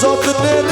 zotë të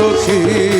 সখী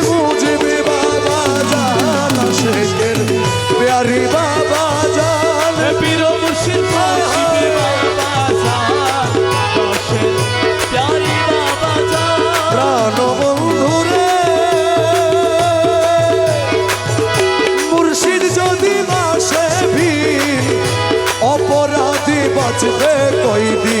বাঁচবে কইদি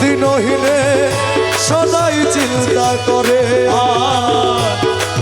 দিনহীনে সদাই চিন্তা করে।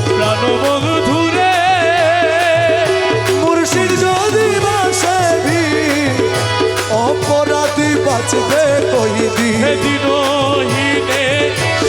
প্রাণবন্ধুরে মুর্শিদ যদি বাসেবি অপরাধী বাঁচবে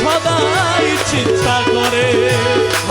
সদাই চিন্তা করে।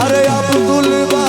আরে আব্দুল বা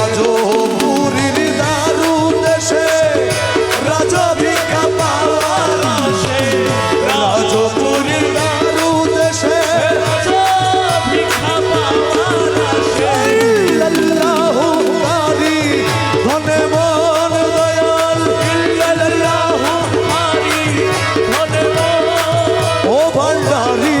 পাল্লারি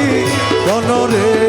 রনরে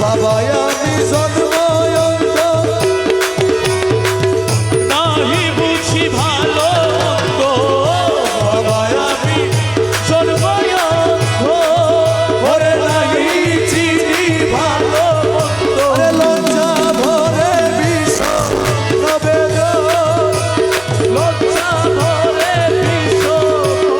বাবা আমি জন্ম